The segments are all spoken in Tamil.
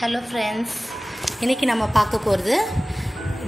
ஹலோ ஃப்ரெண்ட்ஸ் இன்றைக்கி நம்ம பார்க்க போகிறது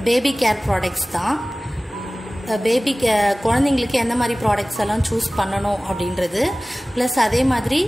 பேபி கேர் ப்ராடக்ட்ஸ் தான். பேபி குழந்தைங்களுக்கு எந்த மாதிரி ப்ராடக்ட்ஸ் எல்லாம் சூஸ் பண்ணணும் அப்படின்றது. ப்ளஸ் அதே மாதிரி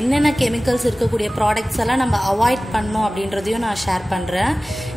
என்னென்ன கெமிக்கல்ஸ் இருக்கக்கூடிய ப்ராடக்ட்ஸ் எல்லாம் நம்ம அவாய்ட் பண்ணணும் அப்படின்றதையும் நான் ஷேர் பண்ணுறேன்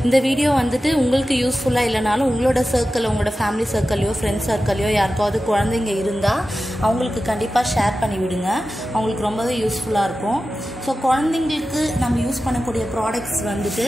இந்த வீடியோ வந்துட்டு உங்களுக்கு யூஸ்ஃபுல்லாக இல்லைனாலும் உங்களோட சர்க்கிள் உங்களோட ஃபேமிலி சர்க்கிளையோ ஃப்ரெண்ட்ஸ் சர்க்கிளையோ யாருக்காவது குழந்தைங்க இருந்தால் அவங்களுக்கு கண்டிப்பாக ஷேர் பண்ணி விடுங்க. அவங்களுக்கு ரொம்பவே யூஸ்ஃபுல்லாக இருக்கும். ஸோ குழந்தைங்களுக்கு நம்ம யூஸ் பண்ணக்கூடிய ப்ராடக்ட்ஸ் வந்துட்டு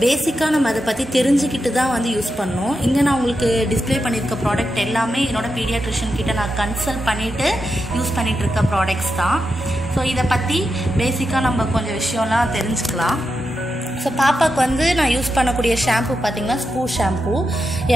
பேசிக்காக நம்ம அதை பற்றி தெரிஞ்சுக்கிட்டு தான் வந்து யூஸ் பண்ணோம். இங்கே நான் உங்களுக்கு டிஸ்ப்ளே பண்ணியிருக்க ப்ராடக்ட் எல்லாமே என்னோட பீடியாட்ரிஷியன் கிட்ட நான் கன்சல்ட் பண்ணிவிட்டு யூஸ் பண்ணிகிட்டு இருக்க ப்ராடக்ட்ஸ் தான். ஸோ இதை பற்றி பேசிக்காக நம்ம கொஞ்சம் விஷயம்லாம் தெரிஞ்சுக்கலாம். ஸோ பாப்பாவுக்கு வந்து நான் யூஸ் பண்ணக்கூடிய ஷாம்பு பார்த்தீங்கன்னா ஸ்பூ ஷாம்பு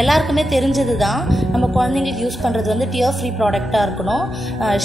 எல்லாருக்குமே தெரிஞ்சது தான் நம்ம குழந்தைங்களுக்கு யூஸ் பண்ணுறது வந்து டியர் ஃப்ரீ ப்ராடக்டாக இருக்கணும்.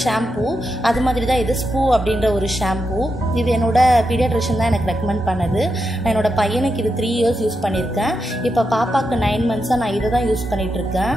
ஷாம்பு அது மாதிரி தான் இது ஸ்பூ அப்படின்ற ஒரு ஷாம்பு இது என்னோடய பீடியாட்ரிஷன் தான் எனக்கு ரெக்கமெண்ட் பண்ணது. நான் என்னோட பையனுக்கு இது த்ரீ இயர்ஸ் யூஸ் பண்ணியிருக்கேன். இப்போ பாப்பாவுக்கு நைன் மந்த்ஸாக நான் இதை தான் யூஸ் பண்ணிகிட்ருக்கேன்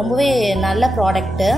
ரொம்பவே நல்ல ப்ராடக்ட்டு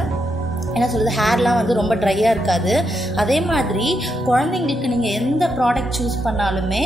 என்ன சொல்கிறது ஹேர்லாம் வந்து ரொம்ப ட்ரையாக இருக்காது. அதே மாதிரி குழந்தைங்களுக்கு நீங்கள் எந்த ப்ராடக்ட் சூஸ் பண்ணாலுமே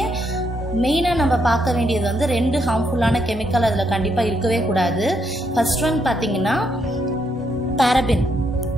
மெயினாக நம்ம பார்க்க வேண்டியது வந்து ரெண்டு ஹார்ம்ஃபுல்லான கெமிக்கல் அதில் கண்டிப்பாக இருக்கவே கூடாது. ஃபர்ஸ்ட் ஒன் பார்த்தீங்கன்னா பேரபின்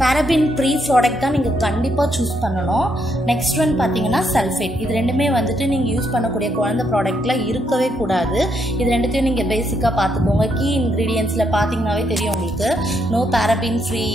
பேரபின் ப்ரீ ப்ராடக்ட் தான் நீங்கள் கண்டிப்பாக சூஸ் பண்ணணும். நெக்ஸ்ட் ஒன் பார்த்தீங்கன்னா சல்ஃபேட் இது ரெண்டுமே வந்துட்டு நீங்கள் யூஸ் பண்ணக்கூடிய குழந்தை ப்ராடக்ட்டில் இருக்கவே கூடாது. இது ரெண்டுத்தையும் நீங்கள் பேசிக்காக பார்த்துக்கோங்க. கீ இன்க்ரீடியன்ஸில் பார்த்தீங்கன்னாவே தெரியும் உங்களுக்கு. நோ பேரபின் ஃப்ரீ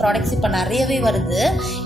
ப்ராடக்ட்ஸ் இப்போ நிறையவே வருது.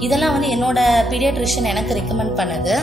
இதெல்லாம் வந்து என்னோட பீடியாட்ரிஷியன் எனக்கு ரெக்கமெண்ட் பண்ணுது.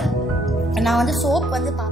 நான் வந்து சோப் வந்து பா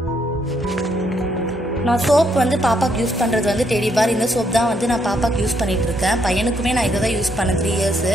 நான் சோப் வந்து பாப்பாக்கு யூஸ் பண்ணுறது வந்து டெடி பார் இந்த சோப் தான் வந்து நான் பாப்பாக்கு யூஸ் பண்ணிட்டு இருக்கேன் பையனுக்குமே நான் இதை தான் யூஸ் பண்ணேன் த்ரீ இயர்ஸு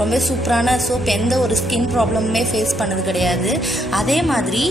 ரொம்ப சூப்பரான சோப் எந்த ஒரு ஸ்கின் ப்ராப்ளமுமே ஃபேஸ் பண்ணது கிடையாது. அதே மாதிரி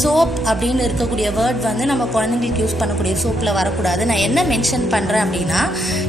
சோப் அப்படின்னு இருக்கக்கூடிய வேர்ட் வந்து நம்ம குழந்தைங்களுக்கு யூஸ் பண்ணக்கூடிய சோப்பில் வரக்கூடாது. நான் என்ன மென்ஷன் பண்ணுறேன் அப்படின்னா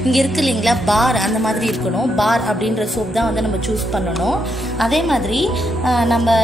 இங்கே இருக்கு இல்லைங்களா பார் அந்த மாதிரி இருக்கணும். பார் அப்படின்ற சோப் தான் வந்து நம்ம சூஸ் பண்ணணும். அதே மாதிரி நம்ம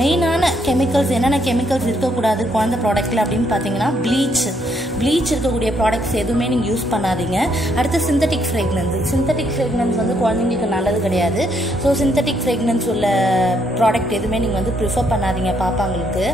மெயினான கெமிக்கல்ஸ் என்னென்ன கெமிக்கல்ஸ் இருக்கக்கூடாது குழந்தை ப்ராடக்ட்டில் அப்படின்னு பார்த்தீங்கன்னா ப்ளீச் ப்ளீச் இருக்கக்கூடிய ப்ராடக்ட்ஸ் எதுவுமே நீங்கள் யூஸ் பண்ணாதீங்க. அடுத்து சிந்தட்டிக் ஃப்ரேக்னன்ஸ் சிந்தட்டிக் ஃப்ரேக்னன்ஸ் வந்து குழந்தைங்களுக்கு நல்லது கிடையாது. ஸோ சிந்தட்டிக் ஃப்ரேக்னன்ஸ் உள்ள ப்ராடக்ட் எதுவுமே நீங்கள் வந்து ப்ரிஃபர் பண்ணாதீங்க பாப்பாங்களுக்கு.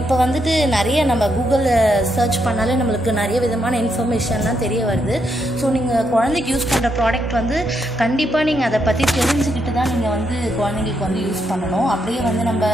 இப்போ வந்துட்டு நிறைய நம்ம கூகுளில் சர்ச் பண்ணாலே நம்மளுக்கு நிறைய விதமான இன்ஃபர்மேஷன்லாம் தெரிய வருது. ஸோ நீங்கள் குழந்தைக்கு யூஸ் பண்ணுற ப்ராடக்ட் வந்து கண்டிப்பாக நீங்கள் அதை பற்றி தெரிஞ்சுக்கிட்டு தான் நீங்கள் வந்து குழந்தைங்களுக்கு வந்து யூஸ் பண்ணணும். அப்படியே வந்து நம்ம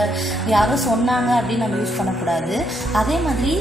யாரோ சொன்னாங்க அப்படின்னு நம்ம யூஸ் பண்ணக்கூடாது. அதே மாதிரி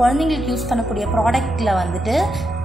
குழந்தைங்களுக்கு யூஸ் பண்ணக்கூடிய ப்ராடக்ட்டில் வந்துட்டு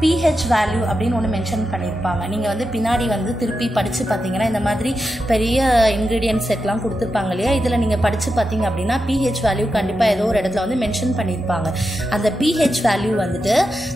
பிஹெச் வேல்யூ அப்படின்னு ஒன்று மென்ஷன் பண்ணியிருப்பாங்க நீங்கள் வந்து பின்னாடி வந்து திருப்பி படித்து பார்த்தீங்கன்னா இந்த மாதிரி பெரிய இன்க்ரீடியன்ஸ் செட்லாம் கொடுத்துருப்பாங்க இல்லையா? இதில் நீங்கள் படித்து பார்த்தீங்க அப்படின்னா பிஹெச் வேல்யூ கண்டிப்பாக ஏதோ ஒரு இடத்துல வந்து மென்ஷன் பண்ணியிருப்பாங்க அந்த பிஹெச் வேல்யூ வந்துட்டு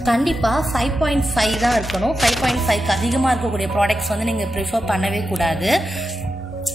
கண்டிப்பாக ஃபைவ் பாயிண்ட் ஃபைவ் தான் இருக்கணும். ஃபைவ் பாயிண்ட் ஃபைவ்க்கு அதிகமாக இருக்கக்கூடிய ப்ராடக்ட்ஸ் வந்து நீங்கள் ப்ரிஃபர் பண்ணவே கூடாது.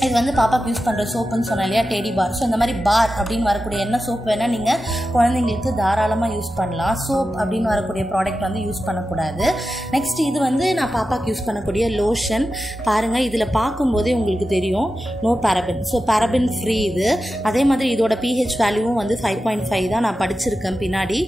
இது வந்து பாப்பாவுக்கு யூஸ் பண்ணுற சோப்புன்னு சொன்னேன் இல்லையா? டெடி பார் ஸோ இந்த மாதிரி பார் அப்படின்னு வரக்கூடிய என்ன சோப் வேணால் நீங்கள் குழந்தைங்களுக்கு தாராளமாக யூஸ் பண்ணலாம். சோப் அப்படின்னு வரக்கூடிய ப்ராடக்ட் வந்து யூஸ் பண்ணக்கூடாது. நெக்ஸ்ட் இது வந்து நான் பாப்பாவுக்கு யூஸ் பண்ணக்கூடிய லோஷன் பாருங்கள் இதில் பார்க்கும்போதே உங்களுக்கு தெரியும். No paraben so paraben free இது. அதே மாதிரி இதோட பிஹெச் வேல்யூவும் வந்து ஃபைவ் பாயிண்ட் ஃபைவ் தான் நான் படிச்சிருக்கேன் பின்னாடி.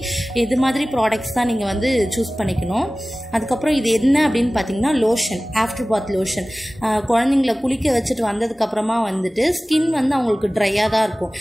இது மாதிரி ப்ராடக்ட்ஸ் தான் நீங்கள் வந்து சூஸ் பண்ணிக்கணும். அதுக்கப்புறம் இது என்ன அப்படின்னு பார்த்தீங்கன்னா லோஷன் ஆஃப்டர் பாத் லோஷன் குழந்தைங்கள குளிக்க வச்சுட்டு அப்புறமா வந்துட்டு ஸ்கின் வந்து அவங்களுக்கு ட்ரையாக தான் இருக்கும்.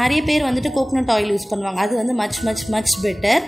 நிறைய பேர் வந்துட்டு கோகோனட் ஆயில் யூஸ் பண்ணுவாங்க. அது வந்து மச் மச் மச் பெட்டர்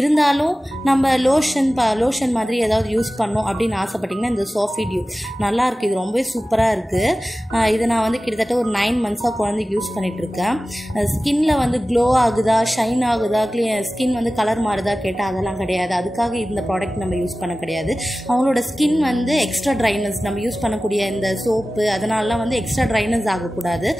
இருந்தாலும் நம்ம லோஷன் ப லோஷன் மாதிரி ஏதாவது யூஸ் பண்ணோம் அப்படின்னு ஆசைப்பட்டிங்கன்னா இந்த சோஃபி டியூ நல்லா இது ரொம்பவே சூப்பராக இருக்குது இதை நான் வந்து கிட்டத்தட்ட ஒரு நைன் மந்த்ஸாக குழந்தைக்கு யூஸ் பண்ணிகிட்ருக்கேன் இருக்கேன். ஸ்கின்ல வந்து க்ளோ ஆகுதா ஷைன் ஆகுதா ஸ்கின் வந்து கலர் மாறுதா கேட்டால் அதெல்லாம் கிடையாது. அதுக்காக இந்த ப்ராடக்ட் நம்ம யூஸ் பண்ண கிடையாது. அவங்களோட ஸ்கின் வந்து எக்ஸ்ட்ரா ட்ரைனஸ் நம்ம யூஸ் பண்ணக்கூடிய இந்த சோப்பு அதனாலலாம் வந்து எக்ஸ்ட்ரா ட்ரைனஸ் ஆகக்கூடாது.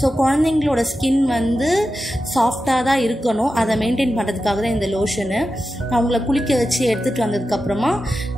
ஸோ குழந்தைங்களோட ஸ்கின் வந்து சாஃப்டாக தான் இருக்கணும். அதை மெயின்டைன் பண்ணுறதுக்காக தான் இந்த லோஷனு அவங்கள குளிக்க வச்சு எடுத்துகிட்டு வந்ததுக்கப்புறமா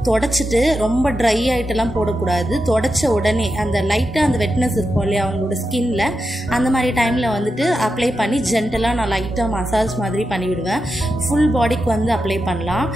தொடச்சிட்டு ரொம்ப ட்ரை ஆகிட்டெல்லாம் போடக்கூடாது. தொடச்ச உடனே அந்த லைட்டாக அந்த வெட்னஸ் இருக்கும் இல்லையா அவங்களோட ஸ்கின்ல அந்த மாதிரி டைமில் வந்துட்டு அப்ளை பண்ணி ஜென்டலாக நான் லைட்டாக மசாஜ் மாதிரி பண்ணிவிடுவேன். ஃபுல் பாடிக்கு வந்து அப்ளை பண்ணலாம்.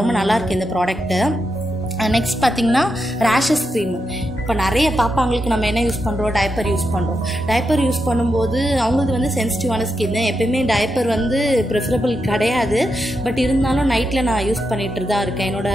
ரொம்ப நல்லாயிருக்கு இந்த ப்ராடக்ட்டு நெக்ஸ்ட் பார்த்தீங்கன்னா ரேஷஸ் க்ரீம் இப்போ நிறைய பாப்பாங்களுக்கு நம்ம என்ன யூஸ் பண்ணுறோம் டயப்பர் யூஸ் பண்ணுறோம் டயப்பர் யூஸ் பண்ணும்போது அவங்களுக்கு வந்து சென்சிட்டிவான ஸ்கின் எப்பயுமே டயப்பர் வந்து ப்ரிஃபரபிள் கிடையாது. பட் இருந்தாலும் நைட்டில் நான் யூஸ் பண்ணிகிட்டு தான் இருக்கேன். என்னோட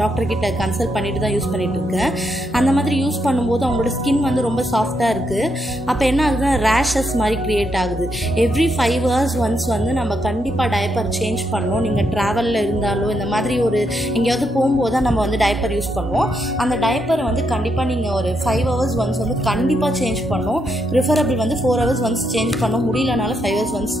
டாக்டர்கிட்ட கன்சல்ட் பண்ணிட்டு தான் யூஸ் பண்ணிகிட்டு இருக்கேன். அந்த மாதிரி யூஸ் பண்ணும்போது அவங்களோட ஸ்கின் வந்து ரொம்ப சாஃப்டாக இருக்குது அப்போ என்ன ஆகுதுன்னா ரேஷஸ் மாதிரி க்ரியேட் ஆகுது. எவ்ரி ஃபைவ் ஹவர்ஸ் ஒன்ஸ் வந்து நம்ம கண்டிப்பாக டயப்பர் சேஞ்ச் பண்ணணும். நீங்கள் ட்ராவலில் இருந்தாலோ இந்த மாதிரி ஒரு எங்கேயாவது போகும்போது தான் நம்ம வந்து டயப்பர் யூஸ் பண்ணுவோம். அந்த டயப்பர் வந்து கண்டிப்பாக நீங்கள் ஒரு ஃபைவ் ஹவர்ஸ் ஒன்ஸ் வந்து கண்டிப்பாக சேஞ்ச் பண்ணணும் ப்ரிஃபரபிள் வந்து ஃபோர் ஹவர்ஸ் ஒன்ஸ் சேஞ்ச் பண்ணும். முடியலனாலும் ஃபைவ் ஹவர்ஸ் ஒன்ஸ்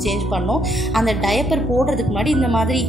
சேஞ்ச் பண்ணும். அந்த டயப்பர் போடுறதுக்கு முன்னாடி இந்த மாதிரி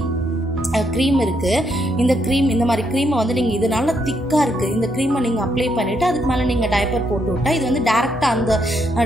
க்ரீம் இருக்குது இந்த க்ரீம் இந்த மாதிரி க்ரீமை வந்து நீங்கள் இது நல்லா திக்காக இருக்குது இந்த க்ரீமை நீங்கள் அப்ளை பண்ணிவிட்டு அதுக்கு மேலே நீங்கள் டயப்பர் போட்டு விட்டால் இது வந்து டேரெக்டாக அந்த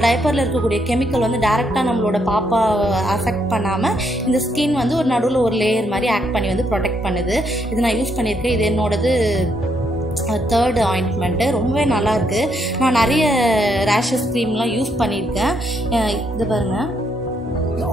டயப்பரில் இருக்கக்கூடிய கெமிக்கல் வந்து டேரெக்டாக நம்மளோட பாப்பா அஃபெக்ட் பண்ணாமல் இந்த ஸ்கின் வந்து ஒரு நடுவில் ஒரு லேயர் மாதிரி ஆக்ட் பண்ணி வந்து ப்ரொடெக்ட் பண்ணுது. இது நான் யூஸ் பண்ணியிருக்கேன். இது என்னோடது தேர்டு ஆயின்மெண்ட்டு ரொம்பவே நல்லாயிருக்கு. நான் நிறைய ரேஷஸ் க்ரீம்லாம் யூஸ் பண்ணியிருக்கேன். இது பாருங்கள்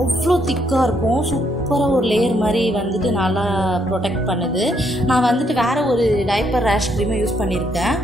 அவ்வளோ திக்காக இருக்கும். சூப்பராக ஒரு லேயர் மாதிரி வந்துட்டு நல்லா ப்ரொடெக்ட் பண்ணுது. நான் வந்துட்டு வேறு ஒரு டைப்பர் ரேஷ் க்ரீமை யூஸ் பண்ணியிருக்கேன்.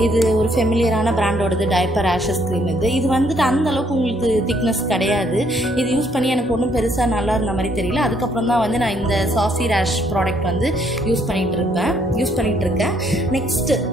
இது ஒரு ஃபெமிலியரான பிராண்டோடது டைப்பர் ஆஷஸ் க்ரீம் இது. இது வந்துட்டு அந்த அளவுக்கு உங்களுக்கு திக்னஸ் கிடையாது. இது யூஸ் பண்ணி எனக்கு ஒன்றும் பெருசாக நல்லா இருந்த மாதிரி தெரியல. அதுக்கப்புறம் தான் வந்து நான் இந்த சாஃபி ரேஷ் ப்ராடக்ட் வந்து யூஸ் பண்ணிகிட்டு இருப்பேன் யூஸ் பண்ணிகிட்டு இருக்கேன். நெக்ஸ்ட்டு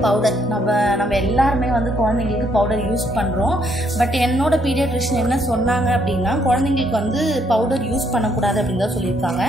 பவுடர் நம்ம நம்ம எல்லாருமே வந்து குழந்தைங்களுக்கு பவுடர் யூஸ் பண்ணுறோம் பட் என்னோட பீடியாட்ரிஷன் என்ன சொன்னாங்க அப்படின்னா குழந்தைங்களுக்கு வந்து பவுடர் யூஸ் பண்ணக்கூடாது அப்படின்னு தான் சொல்லியிருக்காங்க.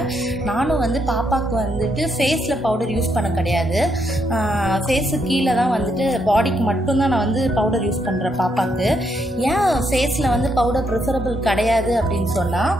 நானும் வந்து பாப்பாவுக்கு வந்துட்டு ஃபேஸில் பவுடர் யூஸ் பண்ண கிடையாது. ஃபேஸு கீழே தான் வந்துட்டு பாடிக்கு மட்டும்தான் நான் வந்து பவுடர் யூஸ் பண்ணுறேன் பாப்பாவுக்கு ஏன் ஃபேஸில் வந்து பவுடர் ப்ரிஃபரபிள் கிடையாது அப்படின்னு சொன்னால்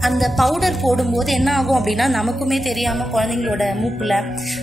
அந்த பவுடர் போடும்போது என்ன ஆகும் அப்படின்னா நமக்குமே தெரியாமல் குழந்தைங்களோட மூக்கில்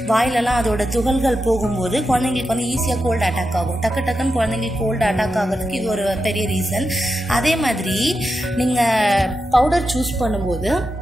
வாயிலெல்லாம் அதோட துகள்கள் போகும்போது குழந்தைங்களுக்கு வந்து ஈஸியாக கோல்டு அட்டாக் ஆகும். டக்கு டக்குன்னு குழந்தைங்களுக்கு கோல்டு அட்டாக் ஆகிறதுக்கு இது ஒரு பெரிய ரீசன் அதே மாதிரி நீங்கள் பவுடர் சூஸ் பண்ணும்போது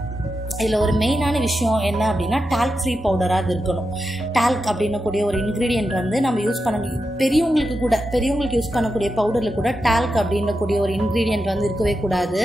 இதில் ஒரு மெயினான விஷயம் என்ன அப்படின்னா டால்க் ஃப்ரீ பவுடராக அது இருக்கணும். டால்க் அப்படின்னக்கூடிய ஒரு இன்க்ரீடியன்ட் வந்து நம்ம யூஸ் பண்ண பெரியவங்களுக்கு கூட பெரியவங்களுக்கு யூஸ் பண்ணக்கூடிய பவுடரில் கூட டால்க் அப்படின்னக்கூடிய ஒரு இன்க்ரீடியன்ட் வந்து இருக்கவே கூடாது.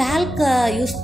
டால்க் யூஸ்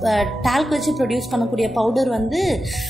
டால்க் வச்சு ப்ரொடியூஸ் பண்ணக்கூடிய பவுடர் வந்து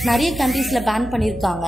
நிறைய கண்ட்ரீஸில் பேன் பண்ணியிருக்காங்க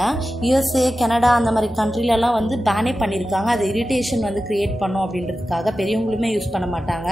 யூஎஸ்ஏ கனடா அந்த மாதிரி கண்ட்ரிலலாம் வந்து பேனே பண்ணியிருக்காங்க அது இரிட்டேஷன் வந்து க்ரியேட் பண்ணும் அப்படின்றதுக்காக பெரியவங்களுமே யூஸ் பண்ண மாட்டாங்க.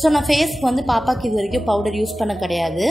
ஸோ நான் ஃபேஸ்க்கு வந்து பாப்பாக்கு இது வரைக்கும் பவுடர் யூஸ் பண்ண கிடையாது.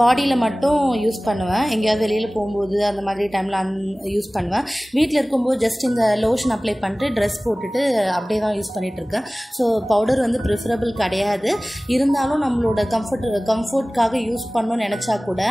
பாடியில் மட்டும் யூஸ் பண்ணுவேன். எங்கேயாவது வெளியில் போகும்போது அந்த மாதிரி டைமில் அந் யூஸ் பண்ணுவேன். வீட்டில் இருக்கும்போது ஜஸ்ட் இந்த லோஷன் அப்ளை பண்ணிட்டு ட்ரெஸ் போட்டுட்டு அப்படியே தான் யூஸ் பண்ணிகிட்டு இருக்கேன். ஸோ பவுடர் வந்து ப்ரிஃபரபிள் கிடையாது. இருந்தாலும் நம்மளோட கம்ஃபர்ட் கம்ஃபர்ட்காக யூஸ் பண்ணணும்னு நினச்சா கூட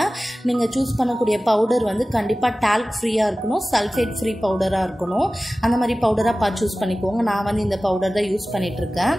நீங்கள் சூஸ் பண்ணக்கூடிய பவுடர் வந்து கண்டிப்பாக டால்க் ஃப்ரீயாக இருக்கணும். சல்ஃபேட் ஃப்ரீ பவுடராக இருக்கணும். அந்த மாதிரி பவுடராக பார்த்து சூஸ் பண்ணிக்கோங்க. நான் வந்து இந்த பவுடர் தான் யூஸ் பண்ணிகிட்ருக்கேன்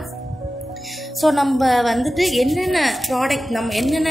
ஸோ நம்ம வந்துட்டு என்னென்ன ப்ராடக்ட் நம்ம என்னென்ன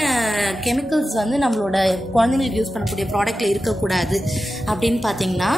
கெமிக்கல்ஸ் வந்து நம்மளோட குழந்தைங்களுக்கு யூஸ் பண்ணக்கூடிய ப்ராடக்டில் இருக்கக்கூடாது அப்படின்னு பார்த்தீங்கன்னா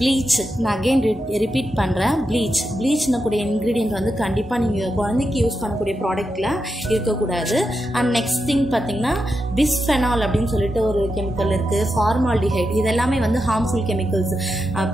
ப்ளீச் நான் அகெயின் ரிப்பீட் பண்ணுறேன் ப்ளீச் ப்ளீச்னு கூடிய இன்க்ரீடியன்ட் வந்து கண்டிப்பாக நீங்கள் குழந்தைக்கு யூஸ் பண்ணக்கூடிய ப்ராடக்ட்டில் இருக்கக்கூடாது. அண்ட் நெக்ஸ்ட் திங் பார்த்தீங்கன்னா பிஸ்ஃபெனால் அப்படின்னு சொல்லிட்டு ஒரு கெமிக்கல் இருக்குது ஃபார்மால்டிஹைட் இதெல்லாமே வந்து ஹார்ம்ஃபுல் கெமிக்கல்ஸ்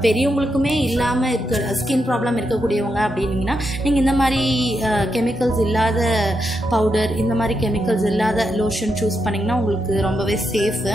பெரியவங்களுக்குமே இல்லாமல் இருக்க ஸ்கின் ப்ராப்ளம் இருக்கக்கூடியவங்க அப்படின்னீங்கன்னா நீங்கள் இந்த மாதிரி கெமிக்கல்ஸ் இல்லாத பவுடர் இந்த மாதிரி கெமிக்கல்ஸ் இல்லாத லோஷன் சூஸ் பண்ணிங்கன்னா உங்களுக்கு ரொம்பவே சேஃபு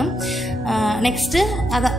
நெக்ஸ்ட்டு அதான்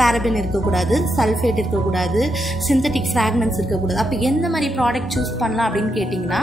பேரபின் இருக்கக்கூடாது சல்ஃபேட் இருக்கக்கூடாது சிந்தட்டிக் ஃப்ராக்மெண்ட்ஸ் இருக்கக்கூடாது. அப்போ எந்த மாதிரி ப்ராடக்ட் சூஸ் பண்ணலாம் அப்படின்னு கேட்டிங்கன்னா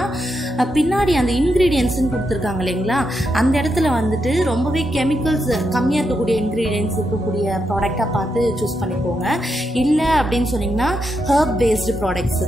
பின்னாடி அந்த இன்க்ரீடியன்ஸ்னு கொடுத்துருக்காங்க இல்லைங்களா? அந்த இடத்துல வந்துட்டு ரொம்பவே கெமிக்கல்ஸ் கம்மியாக இருக்கக்கூடிய இன்க்ரீடியன்ஸ் இருக்கக்கூடிய ப்ராடக்டாக பார்த்து சூஸ் பண்ணிக்கோங்க. இல்லை அப்படின்னு சொன்னிங்கன்னா herb based products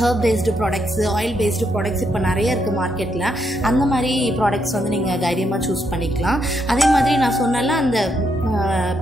herb based products oil based products இப்போ நிறைய இருக்குது மார்க்கெட்டில் அந்த மாதிரி ப்ராடக்ட்ஸ் வந்து நீங்கள் தைரியமாக சூஸ் பண்ணிக்கலாம். அதே மாதிரி நான் சொன்னல அந்த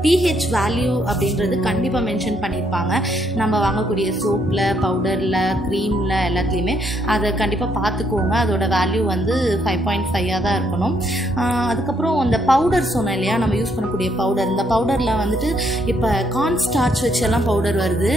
பிஹெச் வேல்யூ அப்படின்றது கண்டிப்பாக மென்ஷன் பண்ணியிருப்பாங்க நம்ம வாங்கக்கூடிய சோப்பில் பவுடரில் க்ரீமில் எல்லாத்துலேயுமே அதை கண்டிப்பாக பார்த்துக்கோங்க. அதோட வேல்யூ வந்து ஃபைவ் பாயிண்ட் ஃபைவாக தான் இருக்கணும். அதுக்கப்புறம் அந்த பவுடர் சொன்னேன் இல்லையா? நம்ம யூஸ் பண்ணக்கூடிய பவுடர் இந்த பவுடரில் வந்துட்டு இப்போ கார்ன் ஸ்டார்ச் வச்செல்லாம் பவுடர் வருது.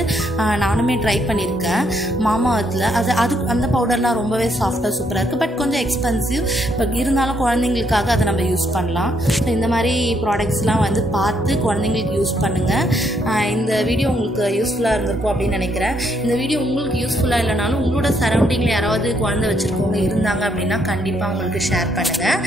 நானுமே ட்ரை பண்ணியிருக்கேன் மாமாவத்தில் அது அது அந்த பவுடர்லாம் ரொம்பவே சாஃப்டாக சூப்பராக இருக்குது பட் கொஞ்சம் எக்ஸ்பென்சிவ் பட் இருந்தாலும் குழந்தைங்களுக்காக அதை நம்ம யூஸ் பண்ணலாம். ஸோ இந்த மாதிரி ப்ராடக்ட்ஸ்லாம் வந்து பார்த்து பார்த்து குழந்தைங்களுக்கு யூஸ் பண்ணுங்கள் இந்த வீடியோ உங்களுக்கு யூஸ்ஃபுல்லாக இருந்திருக்கும் அப்படின்னு நினைக்கிறேன். இந்த வீடியோ உங்களுக்கு யூஸ்ஃபுல்லாக இல்லைனாலும் உங்களோட சரௌண்டிங்கில் யாராவது குழந்தை வச்சுருக்கவங்க இருந்தாங்க அப்படின்னா கண்டிப்பாக உங்களுக்கு ஷேர் பண்ணுங்கள்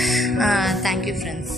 தேங்க்யூ ஃப்ரெண்ட்ஸ்